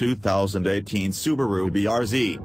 2018 Subaru BRZ.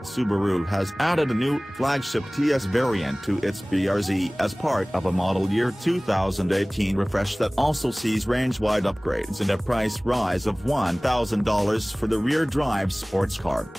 Subaru has added a new flagship TS variant to its BRZ as part of a model year 2018 refresh that also sees range-wide upgrades and a price rise of $1,000 for the rear-drive sports car.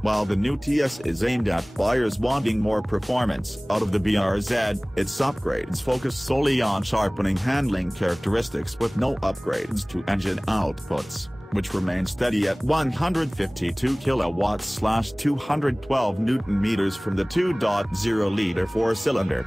While the new TS is aimed at buyers wanting more performance out of the BRZ, its upgrades focus solely on sharpening handling characteristics with no upgrades to engine outputs which remains steady at 152 kilowatts/212 newton meters from the 2.0-liter four-cylinder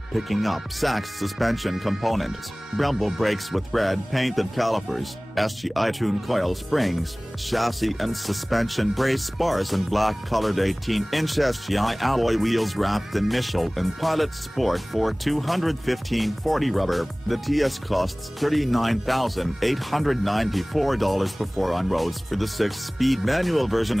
picking up Sachs suspension components, Brembo brakes with red painted calipers, STI tune coil springs, chassis and suspension brace bars and black-colored 18-inch STI alloy wheels wrapped in Michelin Pilot Sport 4 215-40 rubber. The TS costs $39,894 before on-roads for the 6-speed manual version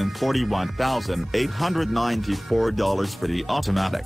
and $41,894 for the automatic.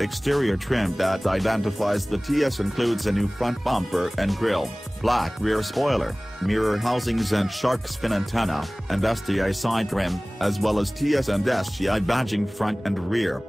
Exterior trim that identifies the TS includes a new front bumper and grille, black rear spoiler, mirror housings and shark's fin antenna, and STI side trim, as well as TS and STI badging front and rear.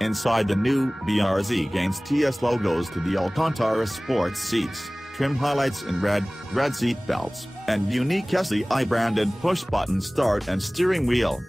Inside the new BRZ gains TS logos to the Alcantara sports seats, trim highlights in red, red seat belts, and unique STI branded push-button start and steering wheel.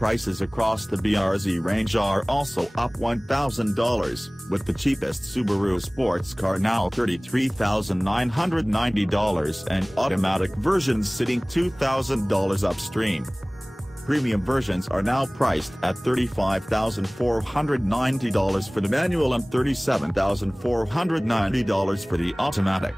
Prices across the BRZ range are also up $1,000, with the cheapest Subaru sports car now $33,990 and automatic versions sitting $2,000 upstream. Premium versions are now priced at $35,490 for the manual and $37,490 for the automatic.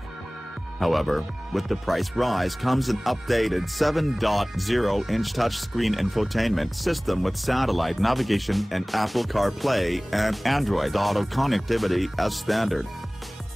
However, with the price rise comes an updated 7.0-inch touchscreen infotainment system with satellite navigation and Apple CarPlay and Android Auto connectivity as standard.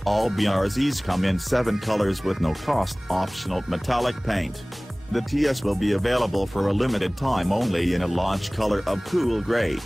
All BRZs come in seven colors with no cost optional metallic paint. The TS will be available for a limited time only in a launch color of cool gray.